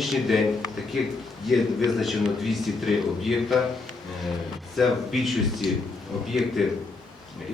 сьогоднішній день таких є визначено 203 об'єкта. Е, Це в більшості об'єкти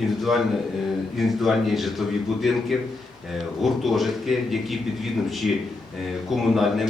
індивідуальні, е, індивідуальні житлові будинки, е, гуртожитки, які підвідомчі е, комунальним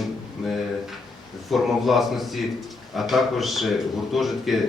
формам власності, а також гуртожитки,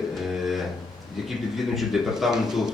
які підвідомчі департаменту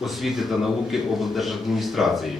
освіти та науки облдержадміністрації.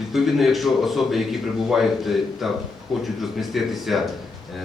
Відповідно, якщо особи, які прибувають е, та хочуть розміститися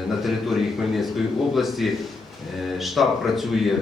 е, на території Хмельницької області, е, штаб працює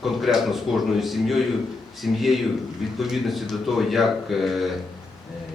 конкретно з кожною сім'єю, сім'єю в відповідності до того, як,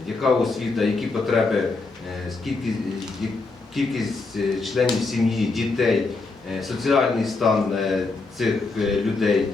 яка освіта, які потреби, скільки кількість членів сім'ї, дітей, соціальний стан цих людей.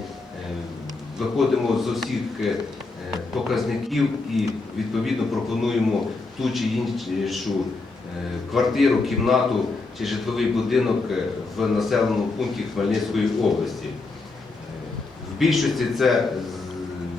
Виходимо з усіх е, показників і відповідно пропонуємо ту чи іншу е, квартиру, кімнату чи житловий будинок е, в населеному пункті Хмельницької області. В більшості це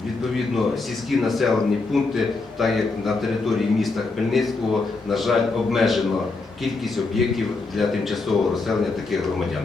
відповідно сільські населені пункти, так як на території міста Хмельницького, на жаль, обмежено кількість об'єктів для тимчасового розселення таких громадян.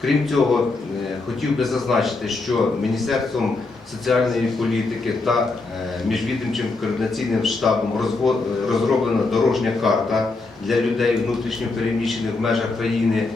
Крім цього, е, хотів би зазначити, що Міністерством соціальної політики та е, міжвідомчим координаційним штабом е, розроблена дорожня карта для людей внутрішньо переміщених в межах країни.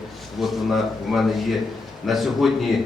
От вона в мене є. На сьогодні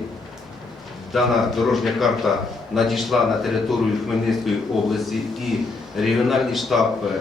дана дорожня карта надійшла на територію Хмельницької області і регіональний штаб е,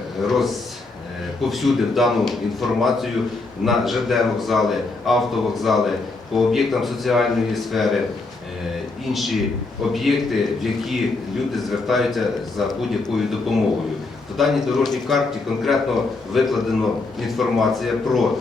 розповсюдив дану інформацію на ЖД вокзали, автовокзали, по об'єктам соціальної сфери, е, інші об'єкти, в які люди звертаються за будь-якою допомогою. В даній дорожній карті конкретно викладено інформація про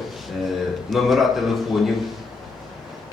е, номера телефонів,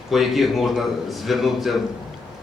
по яких можна звернутися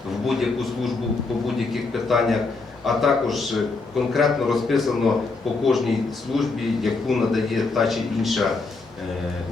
в будь-яку службу по будь-яких питаннях, а також е, конкретно розписано по кожній службі, яку надає та чи інша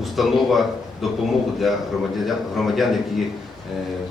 установа допомогу для громадян, які е,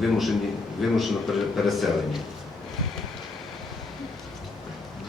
вимушені, вимушено переселені.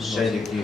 Ще які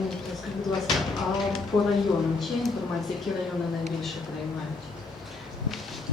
Ну, скажіть, будь ласка, а по районам чи інформація, які райони найбільше приймають?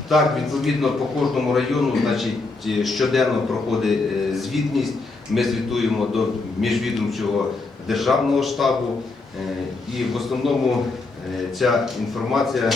Так, відповідно по кожному району, значить, е, щоденно проходить е, звітність. Ми звітуємо до міжвідомчого державного штабу. Е, І в основному е, ця інформація,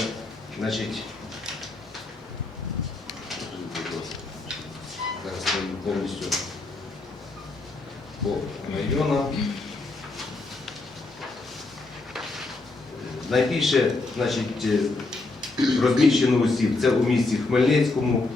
значить, зараз повністю по районам. Найбільше, значить, е, розміщено осіб. Це у місті Хмельницькому,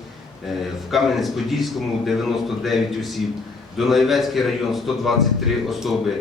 в Кам'янець-Подільському 99 осіб, Дунаєвецький район 123 особи.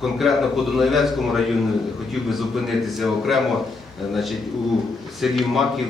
Конкретно по Дунаєвецькому району хотів би зупинитися окремо. Е, Значить, у селі Маків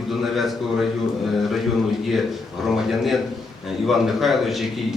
району, е, є громадянин е, Іван Михайлович, який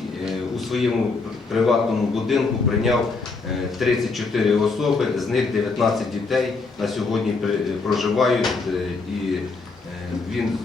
у своєму приватному будинку прийняв е, 34 особи, з них 19 дітей на сьогодні проживають і він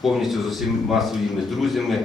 повністю з усіма своїми друзями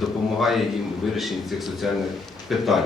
допомагає їм у вирішенні цих соціальних питань.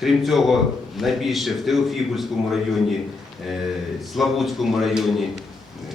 Крім цього, найбільше в Теофіпольському районі, е, Славутському районі. е,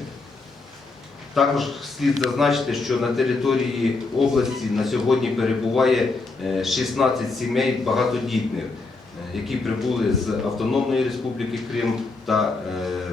Також слід зазначити, що на території області на сьогодні перебуває е, 16 сімей багатодітних, е, які прибули з Автономної Республіки Крим та е, е,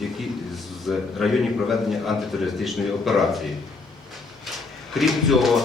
які з районів проведення антитерористичної операції. Крім цього,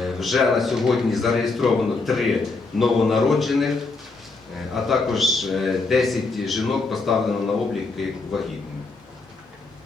е, вже на сьогодні зареєстровано три новонароджених, е, а також е, 10 жінок поставлено на облік вагітними.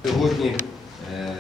Сьогодні е,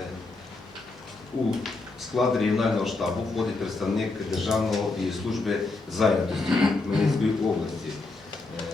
у склад регіонального штабу входить представник Державної служби зайнятості Хмельницької області.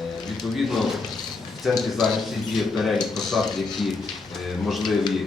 Е, Відповідно, в центрі зайнятості є перелік посад, які е, можливі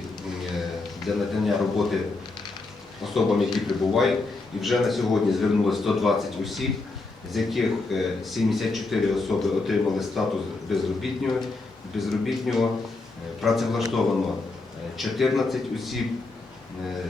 е, для надання роботи особам, які прибувають. І вже на сьогодні звернулося 120 осіб, з яких е, 74 особи отримали статус безробітнього, безробітнього. Е, працевлаштовано е, 14 осіб е,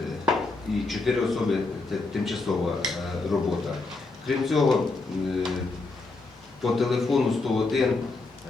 і 4 особи це тимчасова е, робота. Крім цього, е, по телефону 101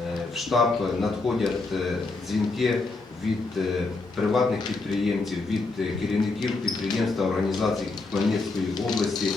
Е, В штаб надходять е, дзвінки від е, приватних підприємців, від е, керівників підприємств та організацій Хмельницької області е,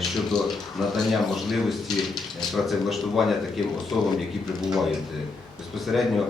щодо надання можливості е, працевлаштування таким особам, які прибувають. Е, Безпосередньо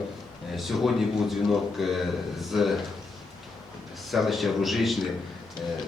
е, сьогодні був дзвінок е, з селища Ружичне, е,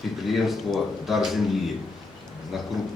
підприємство Дар землі на круп,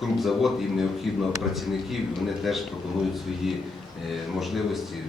крупзавод, їм необхідно працівників, вони теж пропонують свої е, можливості е,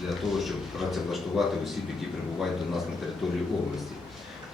для того, щоб працевлаштувати осіб, які прибувають до нас на території області.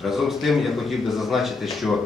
Разом з тим я хотів би зазначити, що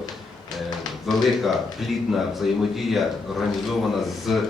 е, велика плідна взаємодія організована з е,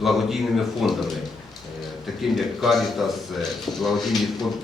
благодійними фондами, е, таким як Карітас, е, благодійний фонд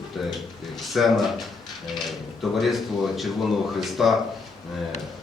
Ксена, Товариство Червоного Христа,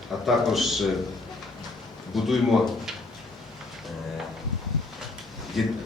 а також будуємо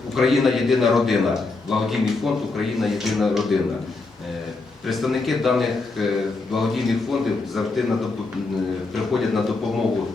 Україна єдина родина, благодійний фонд Україна єдина родина. Представники даних е, благодійних фондів завжди е, приходять на допомогу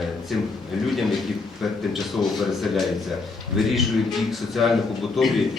е, цим людям, які тимчасово переселяються, вирішують їх соціально-побутові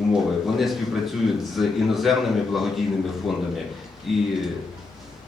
умови. Вони співпрацюють з іноземними благодійними фондами і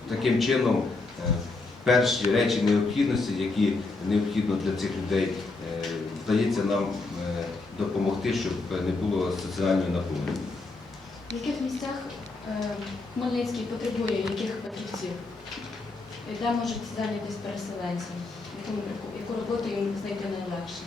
таким чином перші речі необхідності, які необхідно для цих людей, вдається нам допомогти, щоб не було соціальної напруги. В яких місцях е, Хмельницький потребує яких фахівців? І де можуть зайнятися переселенці? Яку, роботу їм знайти найлегше?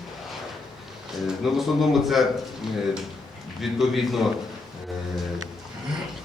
Е, Ну, в основному це е, відповідно е,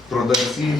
продавці.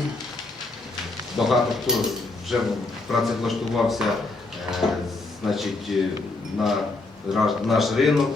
Багато хто вже працевлаштувався значить, на наш ринок.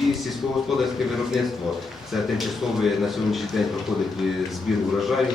І сільськогосподарське виробництво. Це тимчасовий на сьогоднішній день проходить збір урожаю.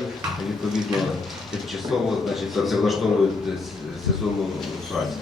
Відповідно, тимчасово значить, працевлаштовують влаштовують сезонну працю.